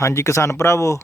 ਹਾਂਜੀ ਕਿਸਾਨ ਭਰਾਵੋ,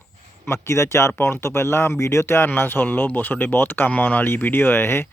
ਮੱਕੀ ਦਾ ਚਾਰ ਪਾਉਣ ਤੋਂ ਪਹਿਲਾਂ ਵੀਡੀਓ ਧਿਆਨ ਨਾਲ ਸੁਣ ਲਓ, ਬਹੁਤ ਤੁਹਾਡੇ ਬਹੁਤ ਕੰਮ ਆਉਣ ਵਾਲੀ ਵੀਡੀਓ ਹੈ ਇਹ।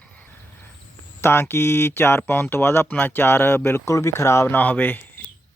ਤਾਂ ਕਿ ਚਾਰ ਪਾਉਣ ਤੋਂ ਬਾਅਦ ਆਪਣਾ ਚਾਰ ਬਿਲਕੁਲ ਵੀ ਖਰਾਬ ਨਾ ਹੋਵੇ,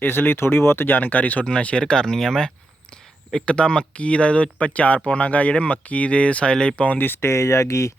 ਇਸ ਲਈ ਥੋੜੀ ਬਹੁਤ ਜਾਣਕਾਰੀ ਤੁਹਾਡੇ ਨਾਲ ਸ਼ੇਅਰ ਕਰਨੀ ਆ ਮੈਂ। ਇੱਕ ਤਾਂ ਮੱਕੀ ਦਾ ਜਦੋਂ ਆਪਾਂ ਚਾਰ ਪਾਉਣਾਗਾ, ਜਿਹੜੇ ਮੱਕੀ ਦੇ ਸਾਈਲੇਜ ਪਾਉਣ ਦੀ ਸਟੇਜ ਹੈਗੀ,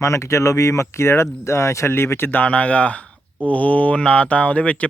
ਮੰਨ ਕੇ ਚੱਲੋ ਵੀ ਮੱਕੀ ਦਾ ਜਿਹੜਾ ਛੱਲੀ ਵਿੱਚ ਦਾਣਾ ਗਾ ਉਹ ਨਾ ਤਾਂ ਉਹਦੇ ਵਿੱਚ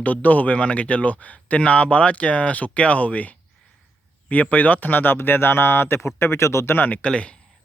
ਦੁੱਧ ਹੋਵੇ ਮੰਨ ਕੇ ਚੱਲੋ, ਤੇ ਨਾ ਬਾਹਲਾ ਸੁੱਕਿਆ ਹੋਵੇ। ਵੀ ਆਪਾਂ ਜਦੋਂ ਹੱਥ ਨਾਲ ਦੱਬਦੇ ਆ ਦਾਣਾ ਤੇ ਫੁੱਟੇ ਵਿੱਚੋਂ ਦੁੱਧ ਨਾ ਨਿਕਲੇ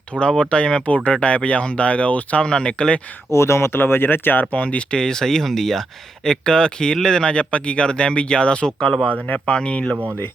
ਥੋੜਾ ਬਹੁਤਾ ਜਿਵੇਂ ਪਾਊਡਰ ਟਾਈਪ ਜਾਂ ਹੁੰਦਾ ਹੈਗਾ, ਉਸ ਹਿਸਾਬ ਨਾਲ ਨਿਕਲੇ, ਉਦੋਂ ਮਤਲਬ ਜਿਹੜਾ ਚਾਰ ਪਾਉਣ ਦੀ ਸਟੇਜ ਸਹੀ ਹੁੰਦੀ ਆ। ਇੱਕ ਅਖੀਰਲੇ ਦਿਨਾਂ 'ਚ ਆਪਾਂ ਕੀ ਕਰਦੇ ਆਂ ਵੀ ਜ਼ਿਆਦਾ ਸੋਕਾ ਲਵਾ ਦਿੰਦੇ ਆ, ਪਾਣੀ ਲਵਾਉਂਦੇ।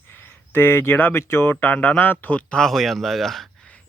ਤੇ ਜਿਹੜਾ ਵਿੱਚੋਂ ਟਾਂਡਾ ਨਾ ਥੋਥਾ ਹੋ ਜਾਂਦਾ ਹੈਗਾ,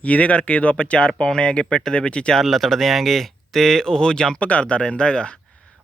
ਜਿਹਦੇ ਕਰਕੇ ਜਦੋਂ ਆਪਾਂ ਚਾਰ ਪਾਉਣੇ ਹੈਗੇ, ਪਿੱਟ ਦੇ ਵਿੱਚ ਚਾਰ ਲਤੜਦੇ ਆਂਗੇ ਤੇ ਉਹ ਜੰਪ ਕਰਦਾ ਰਹਿੰਦਾ ਹੈਗਾ।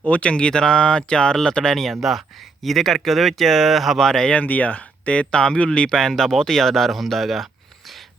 ਉਹ ਚੰਗੀ ਤਰ੍ਹਾਂ ਚਾਰ ਲਤੜਿਆ ਨਹੀਂ ਜਾਂਦਾ, ਜਿਹਦੇ ਕਰਕੇ ਉਹਦੇ ਵਿੱਚ ਹਵਾ ਰਹਿ ਜਾਂਦੀ ਆ। ਤੇ ਤਾਂ ਵੀ ਉੱਲੀ ਪੈਣ ਦਾ ਬਹੁਤ ਜ਼ਿਆਦਾ ਡਰ ਹੁੰਦਾ ਹੈਗਾ।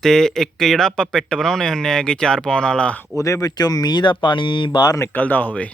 ਤੇ ਇੱਕ ਜਿਹੜਾ ਆਪਾਂ ਪਿੱਟ ਬਣਾਉਣੇ ਹੁੰਨੇ ਹੈਗੇ ਚਾਰ ਪਾਉਣ ਵਾਲਾ, ਉਹਦੇ ਵਿੱਚੋਂ ਮੀਂਹ ਦਾ ਪਾਣੀ ਬਾਹਰ ਨਿਕਲਦਾ ਹੋਵੇ।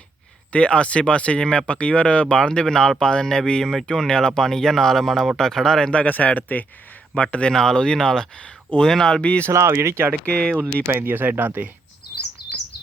ਤੇ ਆਸੇ-ਪਾਸੇ ਜਿਵੇਂ ਆਪਾਂ ਕਈ ਵਾਰ ਬਾਣ ਦੇ ਨਾਲ ਪਾ ਦਿੰਨੇ ਆ ਵੀ ਜਿਵੇਂ ਝੋਨੇ ਵਾਲਾ ਪਾਣੀ ਜਾਂ ਨਾਲ ਮਾੜਾ ਮੋਟਾ ਖੜਾ ਰਹਿੰਦਾ ਹੈਗਾ ਸਾਈਡ ਤੇ, ਵੱਟ ਦੇ ਨਾਲ, ਉਹਦੀ ਨਾਲ, ਉਹਦੇ ਨਾਲ ਵੀ ਸਲਾਬ ਜਿਹੜੀ ਚੜ ਕੇ ਉੱਲੀ ਪੈਂਦੀ ਆ ਸਾਈਡਾਂ ਤੇ।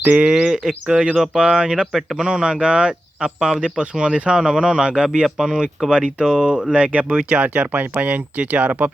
ਤੇ ਇੱਕ ਜਦੋਂ ਆਪਾਂ ਜਿਹੜਾ ਪਿੱਟ ਬਣਾਉਣਾਗਾ ਆਪਾਂ ਆਪਦੇ ਪਸ਼ੂਆਂ ਦੇ ਹਿਸਾਬ ਨਾਲ ਬਣਾਉਣਾਗਾ ਵੀ ਆਪਾਂ ਨੂੰ ਇੱਕ ਵਾਰੀ ਤੋਂ ਲੈ ਕੇ ਆਪਾਂ ਵੀ 4 4 5 5 ਇੰਚ, ਚਾਰ ਆਪਾਂ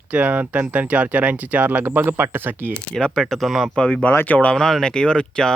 3 3 4 4 ਇੰਚ, ਚਾਰ ਲਗਭਗ ਪੱਟ ਸਕੀਏ। ਜਿਹੜਾ ਪਿੱਟ ਤੋਂ ਆਪਾਂ ਵੀ ਬਾਹਲਾ ਚੌੜਾ ਬਣਾ ਲੈਣੇ ਕਈ ਵਾਰ ਉੱਚਾ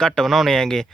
ਘੱਟ ਬਣਾਉਣੇ ਹੈਗੇ।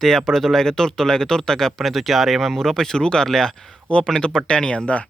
ਤੇ ਆਪਣੇ ਤੋਂ ਲੈ ਕੇ ਧੁਰ ਤੋਂ ਲੈ ਕੇ ਧੁਰ ਤੱਕ ਆਪਣੇ ਤੋਂ 4 ਐਮ ਮੂਰਾ ਆਪਾਂ ਸ਼ੁਰੂ ਕਰ ਲਿਆ, ਉਹ ਆਪਣੇ ਤੋਂ ਪੱਟਿਆ ਨਹੀਂ ਆਂਦਾ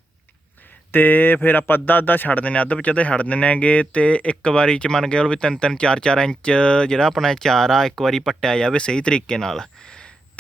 ਤੇ ਫਿਰ ਆਪਾਂ ਅੱਧਾ ਅੱਧਾ ਛੱਡ ਦਿੰਨੇ ਅੱਧ ਵਿੱਚ ਅੱਧਾ ਛੱਡ ਦਿੰਨੇ ਹੈਗੇ। ਤੇ ਇੱਕ ਵਾਰੀ ਚ ਮੰਨ ਕੇ ਵੀ 3 3 4 4 ਇੰਚ ਜਿਹੜਾ ਆਪਣਾ ਚਾਰ ਆ, ਇੱਕ ਵਾਰੀ ਪੱਟਿਆ ਜਾਵੇ ਸਹੀ ਤਰੀਕੇ ਨਾਲ।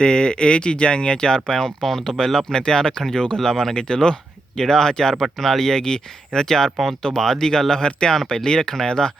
ਤੇ ਇਹ ਚੀਜ਼ਾਂ ਹੈਗੀਆਂ ਚਾਰ ਪਾਉ- ਪਾਉਣ ਤੋਂ ਪਹਿਲਾਂ ਆਪਣੇ ਧਿਆਨ ਰੱਖਣ ਯੋਗ ਗੱਲਾਂ ਮੰਨ ਕੇ ਚਲੋ। ਜਿਹੜਾ ਆਹ ਚਾਰ ਪੱਟਣ ਵਾਲੀ ਹੈਗੀ, ਇਹਦਾ ਚਾਰ ਪਾਉਣ ਤੋਂ ਬਾਅਦ ਦੀ ਗੱਲ ਆ, ਫਿਰ ਧਿਆਨ ਪਹਿਲਾਂ ਹੀ ਰੱਖਣਾ ਇਹਦਾ।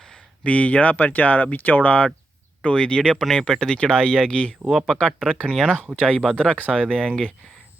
ਵੀ ਜਿਹੜਾ ਆਪਾਂ ਚਾਰ ਵੀ ਚੌੜਾ ਟੋਏ ਦੀ ਜਿਹੜੀ ਆਪਣੇ ਪਿੱਟ ਦੀ ਚੜਾਈ ਹੈਗੀ, ਉਹ ਆਪਾਂ ਘੱਟ ਰੱਖਣੀ ਆ ਨਾ, ਉਚਾਈ ਵੱਧ ਰੱਖ ਸਕਦੇ ਆਂਗੇ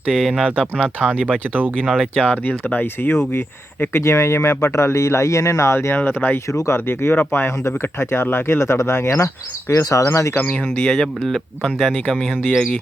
ਤੇ ਨਾਲ ਤਾਂ ਆਪਣਾ ਥਾਂ ਦੀ ਬਚਤ ਹੋਊਗੀ, ਨਾਲੇ ਚਾਰ ਦੀ ਲਤੜਾਈ ਸਹੀ ਹੋਊਗੀ। ਇੱਕ ਜਿਵੇਂ ਜਿਵੇਂ ਆਪਾਂ ਟਰਾਲੀ ਲਾਈ ਇਹਨੇ, ਨਾਲ ਦੀ ਨਾਲ ਲਤੜਾਈ ਸ਼ੁਰੂ ਕਰ ਦਈਏ। ਕਈ ਵਾਰ ਆਪਾਂ ਐ ਹੁੰਦਾ ਵੀ ਇਕੱਠਾ ਚਾਰ ਲਾ ਕੇ ਲਤੜ ਦਾਂਗੇ, ਹਨਾ? ਕਈ ਵਾਰ ਸਾਧਨਾਂ ਦੀ ਕਮੀ ਹੁੰਦੀ ਹੈ ਜਾਂ ਲ- ਬੰਦਿਆਂ ਦੀ ਕਮੀ ਹੁੰਦੀ ਹੈਗੀ।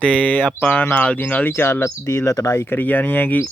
ਤੇ ਆਪਾਂ ਨਾਲ ਦੀ ਨਾਲ ਹੀ ਚਾਰ ਲੱਤ ਦੀ ਲਤੜਾਈ ਕਰੀ ਜਾਣੀ ਹੈਗੀ।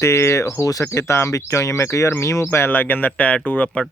ਤੇ ਹੋ ਸਕੇ ਤਾਂ ਵਿੱਚੋਂ ਜਿਵੇਂ ਕਈ ਵਾਰ ਮੀਂਹ ਮੂੰਹ ਪੈਣ ਲੱਗ ਜਾਂਦਾ, ਟਾਇਰ ਟੂਰ ਆਪਾਂ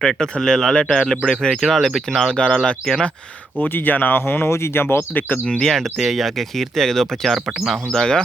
ਟਰੈਕਟਰ ਥੱਲੇ ਲਾ ਲਿਆ, ਟਾਇਰ ਲਿਬੜੇ ਫੇਰ ਚੜਾ ਲਏ ਵਿੱਚ ਨਾਲ ਗਾਰਾ ਲੱਗ ਕੇ, ਹਨਾ। ਉਹ ਚੀਜ਼ਾਂ ਨਾ ਹੋਣ, ਉਹ ਚੀਜ਼ਾਂ ਬਹੁਤ ਦਿੱਕਤ ਦਿੰਦੀਆਂ ਐਂਡ ਤੇ ਜਾ ਕੇ ਅਖੀਰ ਤੇ ਜਦੋਂ ਆਪਾਂ ਚਾਰ ਪਟਣਾ ਹੁੰਦਾ ਹੈਗਾ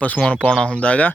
ਪਸ਼ੂਆਂ ਨੂੰ ਪਾਉਣਾ ਹੁੰਦਾ ਹੈਗਾ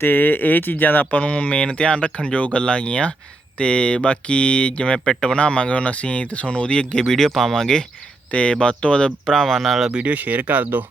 ਤੇ ਇਹ ਚੀਜ਼ਾਂ ਦਾ ਆਪਾਂ ਨੂੰ ਮੇਨ ਧਿਆਨ ਰੱਖਣ ਯੋਗ ਗੱਲਾਂ ਹੈਗੀਆਂ ਤੇ ਬਾਕੀ ਜਿਵੇਂ ਪਿੱਟ ਬਣਾਵਾਂਗੇ, ਹੁਣ ਅਸੀਂ ਤੇ ਤੁਹਾਨੂੰ ਉਹਦੀ ਅੱਗੇ ਵੀਡੀਓ ਪਾਵਾਂਗੇ। ਤੇ ਵੱਧ ਤੋਂ ਵੱਧ ਭਰਾਵਾਂ ਨਾਲ ਵੀਡੀਓ ਸ਼ੇਅਰ ਕਰ ਦਿਓ।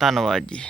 ਧੰਨਵਾਦ ਜੀ।